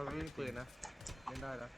เขาไม่มีปืนนะเล่นได้นะ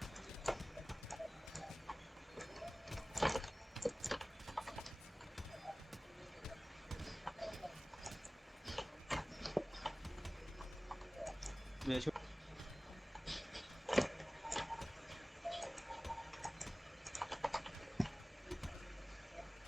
เดี๋ยวช่วย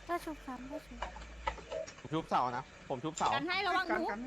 ถ้าชุบซ้ำถ้าชุบผมทุบเสานะ ผมทุบเสากันให้ระวังกันนุ๊กกัน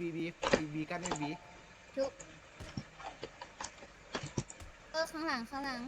บีบีบีบีบีกันให้บีชุบเออข้างหลังข้างหลัง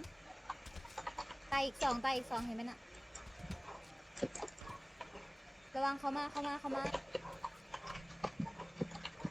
ตายอีกสองตายอีกสองเห็นไหมน่ะ ระวังเขามาเขามาเขามา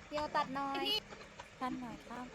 เดียวตัดหน่อยกันหน่อยครับ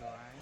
สวย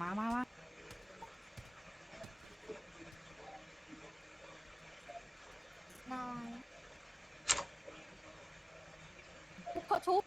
มามามา หน่อยเขาชุบ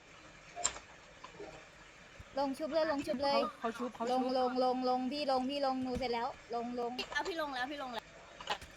ลงชุบเลยลงชุบเลย เขาชุบเขาลชุงบลงลงลงพี่ลงพี่ลงหนูเสร็จแล้ว ลงลงเอาพี่ลงแล้วพี่ลงแล้ว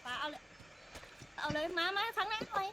ฟ้าเอาเลยเอาเลยมามาครั้งหน้าหน่อย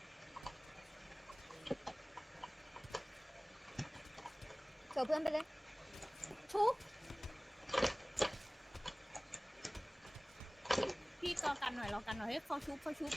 โชว์เพื่อนไปเลย ชุบพี่กอกันหน่อยรอกันหน่อยเฮ้ยเขาชุบเขาชุบ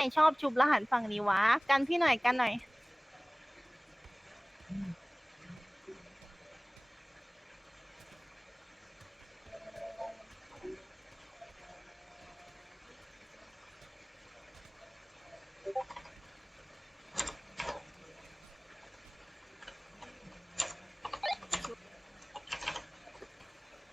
ทำไมชอบชุบแล้วหันฝั่งนี้วะ กันพี่หน่อยกันหน่อย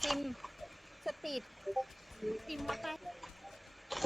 ซิมสปีดทีมวัดไป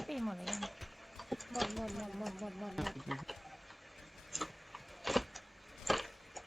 ปีหมดเลยยัง หมดหมดหมดหมดหมดหมดหมด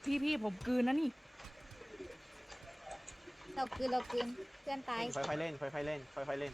พี่พี่ผมกลืนนะนี่ เราคืนเราคืนเพื่อนตายค่อยๆเล่น ค่อยๆเล่น ค่อยๆเล่น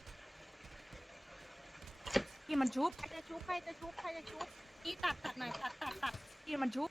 พี่มันชุบ ใครจะชุบใครจะชุบใครจะชุบนี่ตัดตัดหน่อยตัดตัดตัดพี่มันชุบ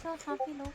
โทษครับพี่ลุก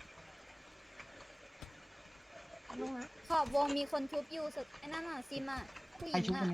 ลุกนะขอบวงมีคนชุบอยู่สุดไอ้นั่นอะซิมอะผู้หญิงอะ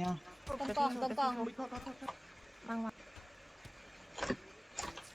ตรงกล่องตรงกล่อง อุ๊ยโทษโทษโทษโทษบางวัน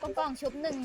ตรงกล่องชุบหนึ่ง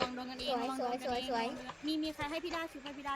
ลองโดนกันเองลองโดนกันเองมีมีใครให้พี่ได้ชุบให้พี่ได้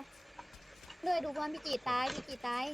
ด้วยดูว่าพี่จีตายพี่จีตาย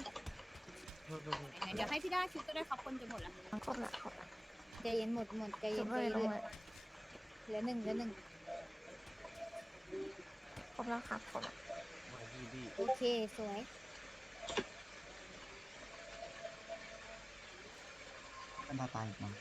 โทษโทษโทษไหนๆเดี๋ยวให้พี่ได้ชุบก็ได้ครับคนจะหมดแล้วครบละครบละใจเย็นหมดหมดใจชุเย็บนเลใจยเย็นลงเลยเหลือหนึ่งเหลือหนึ่งครบแล้วครับครบละมาบีบีโอเคสวย Ang tatahid mo.